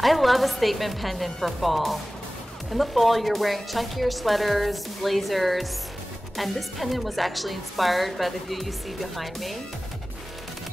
I love a statement pendant for fall. In the fall, you're wearing chunkier sweaters, blazers, and this pendant was actually inspired by the view you see behind me.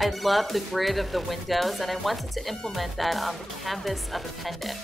I love the grid of the windows and I wanted to implement that on the canvas of a pendant.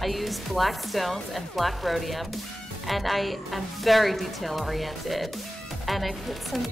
I used black stones and black rhodium and I am very detail oriented and I put some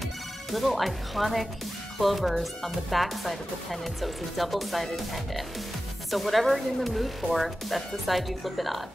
little iconic clovers on the back side of the pendant so it's a double-sided pendant. So whatever you're in the mood for, that's the side you flip it on.